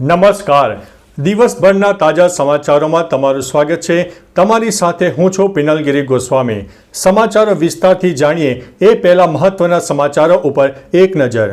નમસ્કાર. દિવસભરના તાજા સમાચારોમાં તમારું સ્વાગત છે. તમારી સાથે હું છું પિનલગીરી ગોસ્વામી. સમાચારો વિસ્તારથી જાણીએ એ પહેલા મહત્વના સમાચારો ઉપર એક નજર.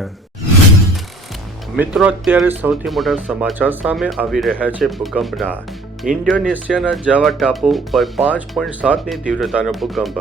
મિત્રો, અત્યારે સૌથી મોટા સમાચાર સામે આવી રહ્યા છે ભૂકંપના. ઇન્ડોનેશિયાના જાવા ટાપુ ઉપર પાંચ પોઈન્ટ સાતની તીવ્રતાનો ભૂકંપ.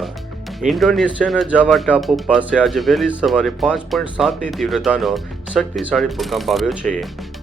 ઇન્ડોનેશિયાના જાવા ટાપુ પાસે આજે વહેલી સવારે પાંચ પોઈન્ટ સાતની તીવ્રતાનો શક્તિશાળી ભૂકંપ આવ્યો છે.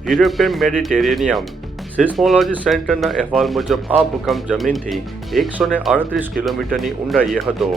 યુરોપિયન મેડિટેરેનિયમ સિસ્મોલોજી સેન્ટરના અહેવાલ મુજબ આ ભૂકંપ જમીનથી એકસો ને અડત્રીસ કિલોમીટરની ઊંડાઈએ હતો.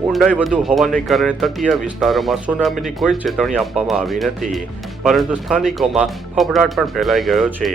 ઊંડાઈ વધુ હોવાને કારણે તટીય વિસ્તારોમાં સુનામીની કોઈ ચેતવણી આપવામાં આવી નથી, પરંતુ સ્થાનિકોમાં ફફડાટ પણ ફેલાઈ ગયો છે.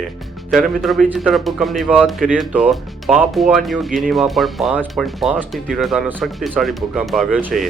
ત્યારે મિત્રો, બીજી તરફ ભૂકંપની વાત કરીએ તો પાપુઆ ન્યૂ ગિનીમાં પણ પાંચ પોઈન્ટ પાંચની તીવ્રતાનો શક્તિશાળી ભૂકંપ આવ્યો છે.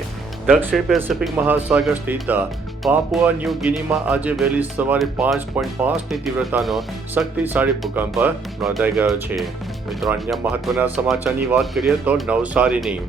દક્ષિણ પેસિફિક મહાસાગર સ્થિત પાપુઆ ન્યૂ ગિનીમાં આજે વહેલી સવારે પાંચ પોઈન્ટ પાંચની તીવ્રતાનો શક્તિશાળી ભૂકંપ નોંધાઈ ગયો છે. મિત્રો, અન્ય મહત્વના સમાચારની વાત કરીએ તો નવસારીની.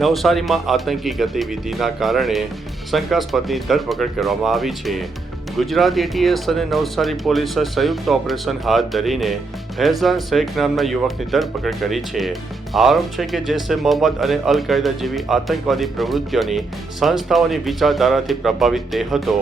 નવસારીમાં આતંકી ગતિવિધિના કારણે શંકાસ્પદની ધરપકડ કરવામાં આવી છે. ગુજરાત એટીએસ અને નવસારી પોલીસે સંયુક્ત ઓપરેશન હાથ ધરીને ફૈઝાન શેખ નામના યુવકની ધરપકડ કરી છે. આરોપ છે કે જૈસે મોહમ્મદ અને અલ કાયદા જેવી આતંકવાદી પ્રવૃત્તિઓની સંસ્થાઓની વિચારધારાથી પ્રભાવિત તે હતો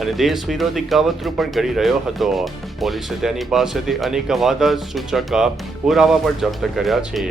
અને દેશ વિરોધી કાવતરું પણ ઘડી રહ્યો હતો. પોલીસે તેની પાસેથી અનેક વાદા સૂચક પુરાવા પણ જપ્ત કર્યા છે.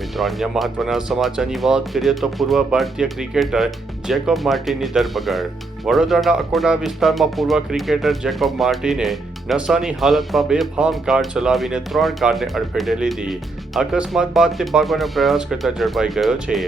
મિત્રો, અન્ય મહત્વના સમાચારની વાત કરીએ તો પૂર્વ ભારતીય ક્રિકેટર જેકોબ માર્ટિનની ધરપકડ. વડોદરાના અકોટા વિસ્તારમાં પૂર્વ ક્રિકેટર જેકોબ માર્ટિને નશાની હાલતમાં બે ફાર્મ કાર ચલાવીને ત્રણ કારને અડફેટે લીધી. અકસ્માત બાદ તે ભાગવાનો પ્રયાસ કરતા ઝડપાઈ ગયો છે.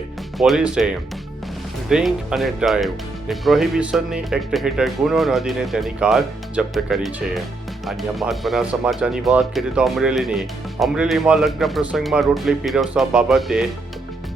પોલીસે ડ્રિંક અને ડ્રાઈવ ને પ્રોહિબિશનની એક્ટ હેઠળ ગુનો નોંધીને તેની કાર જપ્ત કરી છે. અન્ય મહત્વના સમાચારની વાત કરીએ તો અમરેલીની. અમરેલીમાં લગ્ન પ્રસંગમાં રોટલી પીરસવા બાબતે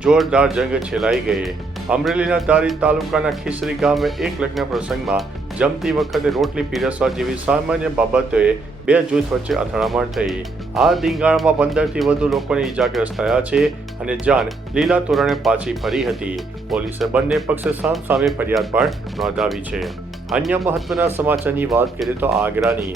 જોરદાર જંગ છેલાઈ ગઈ. અમરેલીના દારી તાલુકાના ખીસરી ગામે એક લગ્ન પ્રસંગમાં જમતી વખતે રોટલી પીરસવા જેવી સામાન્ય બાબતોએ બે જૂથ વચ્ચે અથડામણ થઈ. આ ધીંગાણમાં પંદરથી વધુ લોકોને ઈજાગ્રસ્ત થયા છે અને જાન લીલા તોરણે પાછી ફરી હતી. પોલીસે બંને પક્ષે સામસામે ફરિયાદ પણ નોંધાવી છે. અન્ય મહત્વના સમાચારની વાત કરીએ તો આગ્રાની.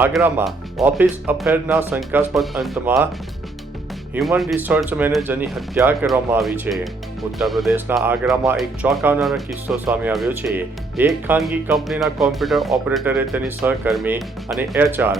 આગ્રામાં ઓફિસ અફેરના શંકાસ્પદ અંતમાં હ્યુમન રિસોર્સ મેનેજરની હત્યા કરવામાં આવી છે. ઉત્તર પ્રદેશના આગ્રામાં એક ચોંકાવનારો કિસ્સો સામે આવ્યો છે. એક ખાનગી કંપનીના કોમ્પ્યુટર ઓપરેટરે તેની સહકર્મી અને એચઆર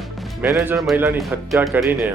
મેનેજર મહિલાની હત્યા કરીને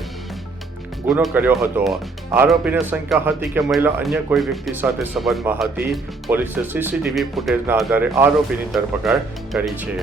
ગુનો કર્યો હતો. આરોપીને શંકા હતી કે મહિલા અન્ય કોઈ વ્યક્તિ સાથે સંબંધમાં હતી. પોલીસે સીસીટીવી ફૂટેજના આધારે આરોપીની ધરપકડ કરી છે.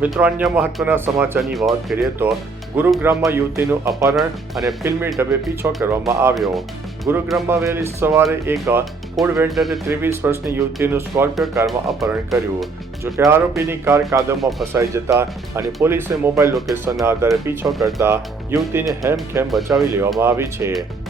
મિત્રો, અન્ય મહત્વના સમાચારની વાત કરીએ તો ગુરુગ્રામમાં યુવતીનું અપહરણ અને ફિલ્મી ઢબે પીછો કરવામાં આવ્યો. ગુરુગ્રામમાં વહેલી સવારે એક ફૂડ વેન્ડરે ત્રેવીસ વર્ષની યુવતીનું સ્કોર્પિયો કારમાં અપહરણ કર્યું. જોકે આરોપીની કાર કાદવમાં ફસાઈ જતા અને પોલીસે મોબાઈલ લોકેશનના આધારે પીછો કરતા યુવતીને હેમખેમ બચાવી લેવામાં આવી છે.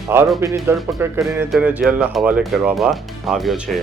આરોપીની ધરપકડ કરીને તેને જેલના હવાલે કરવામાં આવ્યો છે.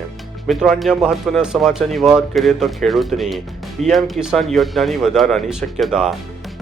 મિત્રો, અન્ય મહત્વના સમાચારની વાત કરીએ તો ખેડૂતની. પીએમ કિસાન યોજનાની વધારાની શક્યતા.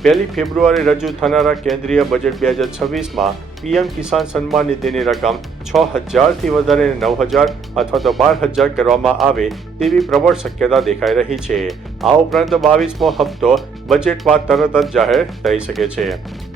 પહેલી ફેબ્રુઆરી રજૂ થનારા કેન્દ્રીય બજેટ બે હજાર છવ્વીસમાં પીએમ કિસાન સન્માન નિધિની રકમ છ હજારથી વધારે નવ હજાર અથવા તો બાર હજાર કરવામાં આવે તેવી પ્રબળ શક્યતા દેખાઈ રહી છે. આ ઉપરાંત બાવીસમો હપ્તો બજેટમાં તરત જ જાહેર થઈ શકે છે.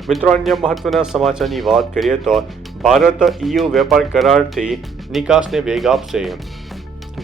મિત્રો, અન્ય મહત્વના સમાચારની વાત કરીએ તો ભારત ઈયુ વેપાર કરારથી નિકાસને વેગ આપશે.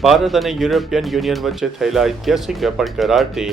ભારત અને યુરોપિયન યુનિયન વચ્ચે થયેલા ઐતિહાસિક વેપાર કરારથી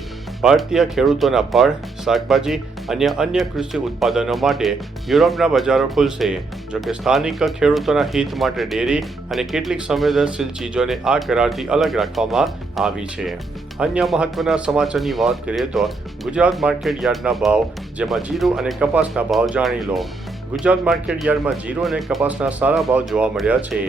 ભારતીય ખેડૂતોના ફળ, શાકભાજી અને અન્ય કૃષિ ઉત્પાદનો માટે યુરોપના બજારો ખુલશે. જોકે સ્થાનિક ખેડૂતોના હિત માટે ડેરી અને કેટલીક સંવેદનશીલ ચીજોને આ કરારથી અલગ રાખવામાં આવી છે. અન્ય મહત્વના સમાચારની વાત કરીએ તો ગુજરાત માર્કેટ યાર્ડના ભાવ, જેમાં જીરું અને કપાસના ભાવ જાણી લો. ગુજરાત માર્કેટ યાર્ડમાં જીરું અને કપાસના સારા ભાવ જોવા મળ્યા છે.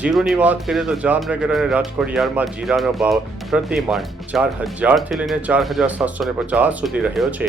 જીરુની વાત કરીએ તો જામનગર અને રાજકોટ યાર્ડમાં જીરાનો ભાવ પ્રતિ મણ ચાર હજારથી લઈને ચાર હજાર સાતસો ને પચાસ સુધી રહ્યો છે.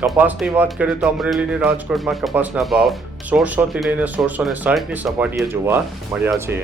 કપાસની વાત કરીએ તો અમરેલીની રાજકોટમાં કપાસના ભાવ સોળસોથી લઈને સોળસો ને સાઠની સપાટીએ જોવા મળ્યા છે.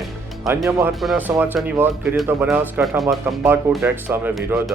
અન્ય મહત્વના સમાચારની વાત કરીએ તો બનાસકાંઠામાં તંબાકુ ટેક્સ સામે વિરોધ.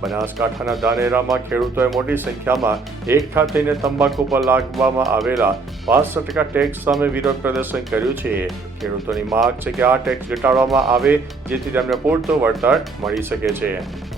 બનાસકાંઠાના ધાનેરામાં ખેડૂતોએ મોટી સંખ્યામાં એકઠા થઈને તંબાકુ પર લાગવામાં આવેલા પાંચસો ટકા ટેક્સ સામે વિરોધ પ્રદર્શન કર્યું છે. ખેડૂતોની માંગ છે કે આ ટેક્સ ઘટાડવામાં આવે, જેથી તેમને પૂરતું વળતર મળી શકે છે.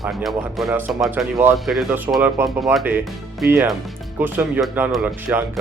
અન્ય મહત્વના સમાચારની વાત કરીએ તો સોલર પંપ માટે પીએમ કુસુમ યોજનાનો લક્ષ્યાંક.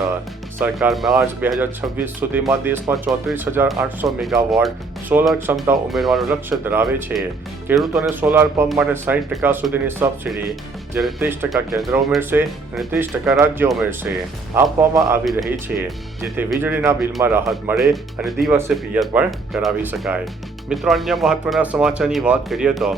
સરકાર માર્ચ બે હજાર છવ્વીસ સુધીમાં દેશમાં ચોત્રીસ હજાર આઠસો મેગાવોટ સોલર ક્ષમતા ઉમેરવાનું લક્ષ્ય ધરાવે છે. ખેડૂતોને સોલાર પંપ માટે સાઠ ટકા સુધીની સબસિડી, જ્યારે ત્રીસ ટકા કેન્દ્ર ઉમેરશે અને ત્રીસ ટકા રાજ્ય ઉમેરશે. આપવામાં આવી રહી છે, જેથી વીજળીના બિલમાં રાહત મળે અને દિવસે પિયત પણ કરાવી શકાય. મિત્રો, અન્ય મહત્વના સમાચારની વાત કરીએ તો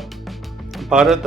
ભારત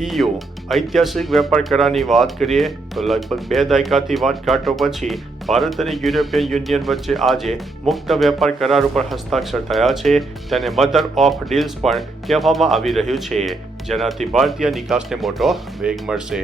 ઇયુ ઐતિહાસિક વેપાર કરારની વાત કરીએ તો લગભગ બે દાયકાથી વાટઘાટો પછી ભારત અને યુરોપિયન યુનિયન વચ્ચે આજે મુક્ત વેપાર કરાર ઉપર હસ્તાક્ષર થયા છે તેને મધર ઓફ ડીલ્સ પણ કહેવામાં આવી રહ્યું છે, જેનાથી ભારતીય નિકાસને મોટો વેગ મળશે.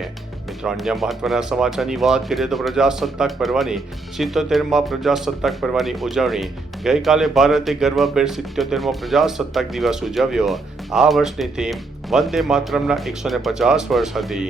મિત્રો, અન્ય મહત્વના સમાચારની વાત કરીએ તો પ્રજાસત્તાક પર્વની સિત્તોતેરમાં પ્રજાસત્તાક પર્વની ઉજવણી. ગઈકાલે ભારતે ગર્વભેર સિત્તોતેરમો પ્રજાસત્તાક દિવસ ઉજવ્યો. આ વર્ષની થીમ વંદે માતરમના એકસો ને પચાસ વર્ષ હતી.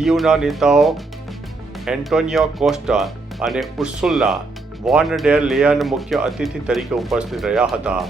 ઇયુના નેતાઓ એન્ટોનિયો કોસ્ટા અને ઉર્સુલ્લા વોન ડેર લેયન મુખ્ય અતિથિ તરીકે ઉપસ્થિત રહ્યા હતા.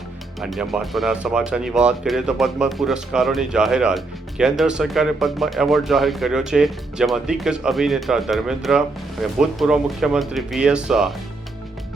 અન્ય મહત્વના સમાચારની વાત કરીએ તો પદ્મ પુરસ્કારોની જાહેરાત કેન્દ્ર સરકારે પદ્મ એવોર્ડ જાહેર કર્યો છે, જેમાં દિગ્ગજ અભિનેતા ધર્મેન્દ્ર અને ભૂતપૂર્વ મુખ્યમંત્રી પીએસ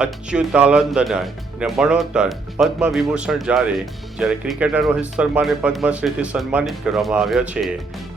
અચ્યુતાનંદન ને મરણોત્તર પદ્મ વિભૂષણ જારે જ્યારે ક્રિકેટર રોહિત શર્માને પદ્મશ્રીથી સન્માનિત કરવામાં આવ્યા છે.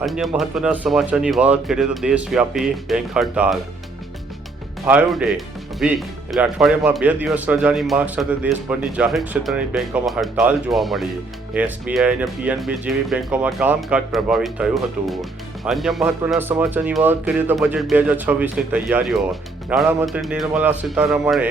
અન્ય મહત્વના સમાચારની વાત કરીએ તો દેશવ્યાપી બેંક હડતાલ. ફાઇવ ડે વીક એટલે અઠવાડિયામાં બે દિવસ રજાની માંગ સાથે દેશભરની જાહેર ક્ષેત્રની બેંકોમાં હડતાલ જોવા મળી. એસબીઆઈ અને પીએનબી જેવી બેંકોમાં કામકાજ પ્રભાવિત થયું હતું. અન્ય મહત્વના સમાચારની વાત કરીએ તો બજેટ બે હજાર છવ્વીસની તૈયારીઓ. નાણામંત્રી નિર્મલા સીતારમણે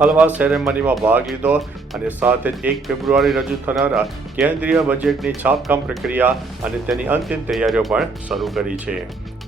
હલવા સેરેમનીમાં ભાગ લીધો અને સાથે જ એક ફેબ્રુઆરી રજૂ થનારા કેન્દ્રીય બજેટની છાપકામ પ્રક્રિયા અને તેની અંતિમ તૈયારીઓ પણ શરૂ કરી છે.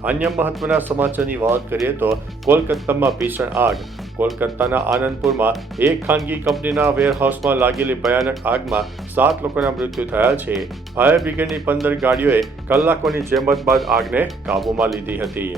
અન્ય મહત્વના સમાચારની વાત કરીએ તો કોલકાતામાં ભીષણ આગ કોલકાતાના આનંદપુરમાં એક ખાનગી કંપનીના વેરહાઉસમાં લાગેલી ભયાનક આગમાં સાત લોકોના મૃત્યુ થયા છે. ફાયર બ્રિગેડની પંદર ગાડીઓએ કલાકોની જેમત બાદ આગને કાબૂમાં લીધી હતી.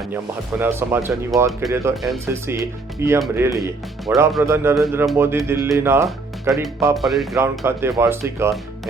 અન્ય મહત્વના સમાચારની વાત કરીએ તો એનસીસી પીએમ રેલી. વડાપ્રધાન નરેન્દ્ર મોદી દિલ્હીના કરિપ્પા પરેડ ગ્રાઉન્ડ ખાતે વાર્ષિક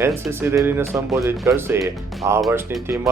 એનસીસી રેલીને સંબોધિત કરશે. આ વર્ષની થીમ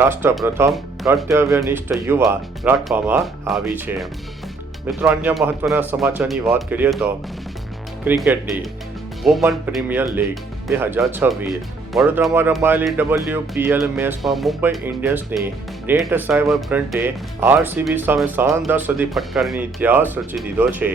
રાષ્ટ્ર પ્રથમ કર્તવ્યનિષ્ઠ યુવા રાખવામાં આવી છે. મિત્રો, અન્ય મહત્વના સમાચારની વાત કરીએ તો ક્રિકેટની વુમન પ્રીમિયર લીગ બે હજાર છવ્વીસ. વડોદરામાં રમાયેલી ડબલ્યુપીએલ મેચમાં મુંબઈ ઇન્ડિયન્સની નેટ સાયબર ફ્રન્ટે આરસીબી સામે શાનદાર સદી ફટકારીને ઇતિહાસ રચી દીધો છે.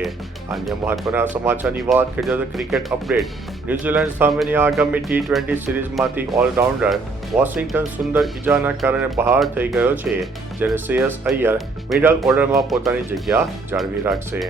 અન્ય મહત્વના સમાચારની વાત કરીએ તો ક્રિકેટ અપડેટ. ન્યૂઝીલેન્ડ સામેની આગામી ટી ટ્વેન્ટી સિરીઝમાંથી ઓલરાઉન્ડર વોશિંગ્ટન સુંદર ઈજાના કારણે બહાર થઈ ગયો છે જ્યારે શ્રેયસ અય્યર મિડલ ઓર્ડરમાં પોતાની જગ્યા જાળવી રાખશે.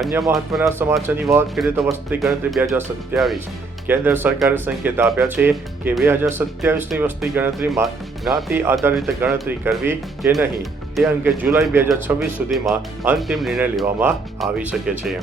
અન્ય મહત્વના સમાચારની વાત કરીએ તો વસ્તી ગણતરી બે હજાર સત્યાવીસ. કેન્દ્ર સરકારે સંકેત આપ્યા છે કે બે હજાર સત્યાવીસની વસ્તી ગણતરીમાં જ્ઞાતિ આધારિત ગણતરી કરવી કે નહીં, તે અંગે જુલાઈ બે હજાર છવ્વીસ સુધીમાં અંતિમ નિર્ણય લેવામાં આવી શકે છે.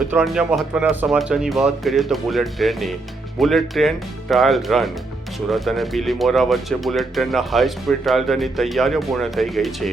મિત્રો, અન્ય મહત્વના સમાચારની વાત કરીએ તો બુલેટ ટ્રેનની. Bullet train trial run. Surat અને બિલીમોરા વચ્ચે બુલેટ ટ્રેનના હાઈ સ્પીડ ટ્રાયલ રનની તૈયારીઓ પૂર્ણ થઈ ગઈ છે.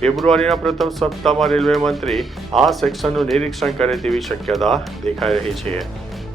ફેબ્રુઆરીના પ્રથમ સપ્તાહમાં રેલવે મંત્રી આ સેક્શનનું નિરીક્ષણ કરે તેવી શક્યતા દેખાઈ રહી છે.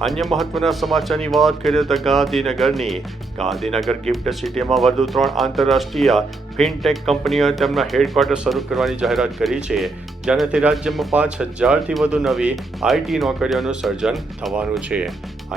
અન્ય મહત્વના સમાચારની વાત કરીએ તો ગાંધીનગરની. ગાંધીનગર ગિફ્ટ સિટીમાં વધુ ત્રણ આંતરરાષ્ટ્રીય ફિનટેક કંપનીઓએ તેમના હેડક્વાર્ટર શરૂ કરવાની જાહેરાત કરી છે, જેનાથી રાજ્યમાં પાંચ હજારથી વધુ નવી આઈટી નોકરીઓનું સર્જન થવાનું છે.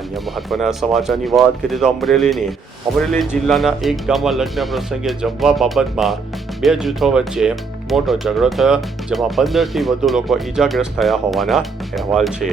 અન્ય મહત્વના સમાચારની વાત કરીએ તો અમરેલીની. અમરેલી જિલ્લાના એક ગામમાં લગ્ન પ્રસંગે જમવા બાબતમાં બે જૂથો વચ્ચે મોટો ઝઘડો થયો, જેમાં પંદરથી વધુ લોકો ઈજાગ્રસ્ત થયા હોવાના અહેવાલ છે.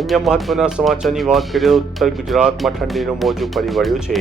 અન્ય મહત્વના સમાચારની વાત કરીએ તો ઉત્તર ગુજરાતમાં ઠંડીનું મોજું ફરી વળ્યું છે.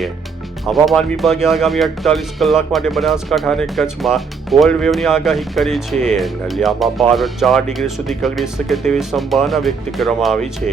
હવામાન વિભાગે આગામી અડતાલીસ કલાક માટે બનાસકાંઠા અને કચ્છમાં કોલ્ડ વેવની આગાહી કરી છે. નલિયામાં પારો ચાર ડિગ્રી સુધી ગગડી શકે તેવી સંભાવના વ્યક્ત કરવામાં આવી છે.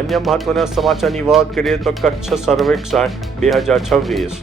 અન્ય મહત્વના સમાચારની વાત કરીએ તો કચ્છ સર્વેક્ષણ બે હજાર છવ્વીસ.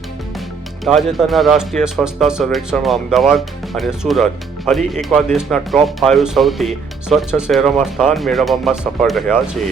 તાજેતરના રાષ્ટ્રીય સ્વચ્છતા સર્વેક્ષણમાં અમદાવાદ અને સુરત ફરી એકવાર દેશના ટોપ ફાઇવ સૌથી સ્વચ્છ શહેરોમાં સ્થાન મેળવવામાં સફળ રહ્યા છે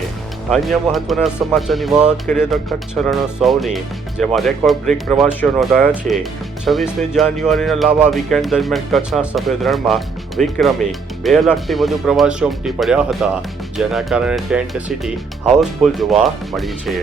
અન્ય મહત્વના સમાચારની વાત કરીએ તો કચ્છ રણોત્સવની, જેમાં રેકોર્ડ બ્રેક પ્રવાસીઓ નોંધાયા છે. છવ્વીસમી જાન્યુઆરીના લાંબા વીકેન્ડ દરમિયાન કચ્છના સફેદ રણમાં વિક્રમી બે લાખથી વધુ પ્રવાસીઓ ઉમટી પડ્યા હતા, જેના કારણે ટેન્ટ સિટી હાઉસફુલ જોવા મળી છે.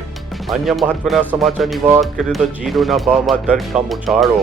અન્ય મહત્વના સમાચારની વાત કરીએ તો જીરોના ભાવમાં ધરખમ ઉછાળો.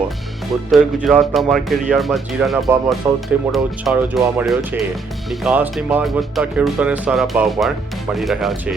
ઉત્તર ગુજરાતના માર્કેટ જીરાના ભાવમાં સૌથી મોટો ઉછાળો જોવા મળ્યો છે. નિકાસની માંગ વધતા ખેડૂતોને સારા ભાવ પણ મળી રહ્યા છે.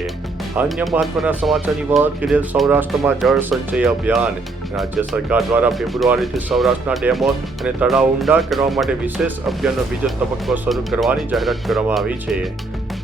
અન્ય મહત્વના સમાચારની વાત કરીએ સૌરાષ્ટ્રમાં જળ સંચય અભિયાન. રાજ્ય સરકાર દ્વારા ફેબ્રુઆરીથી સૌરાષ્ટ્રના ડેમો અને તળાવ ઊંડા કરવા માટે વિશેષ અભિયાનનો બીજો તબક્કો શરૂ કરવાની જાહેરાત કરવામાં આવી છે.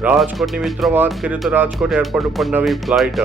રાજકોટની મિત્રો વાત કરીએ તો રાજકોટ એરપોર્ટ ઉપર નવી ફ્લાઇટ.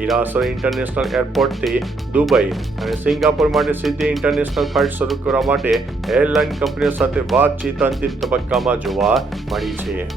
હિરાસર ઇન્ટરનેશનલ એરપોર્ટથી દુબઈ અને સિંગાપોર માટે સીધી ઇન્ટરનેશનલ ફ્લાઇટ શરૂ કરવા માટે એરલાઇન કંપનીઓ સાથે વાતચીત અંતિમ તબક્કામાં જોવા મળી છે.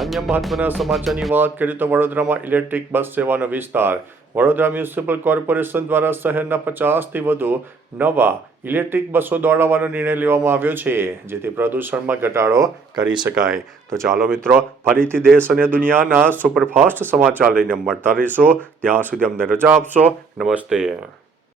અન્ય મહત્વના સમાચારની વાત કરીએ તો વડોદરામાં ઇલેક્ટ્રિક બસ સેવાનો વિસ્તાર વડોદરા મ્યુનિસિપલ કોર્પોરેશન દ્વારા શહેરના પચાસથી વધુ નવા ઇલેક્ટ્રિક બસો દોડાવવાનો નિર્ણય લેવામાં આવ્યો છે, જેથી પ્રદૂષણમાં ઘટાડો કરી શકાય. તો ચાલો મિત્રો, ફરીથી દેશ અને દુનિયાના સુપરફાસ્ટ સમાચાર લઈને મળતા રહીશું. ત્યાં સુધી અમને રજા આપશો. નમસ્તે.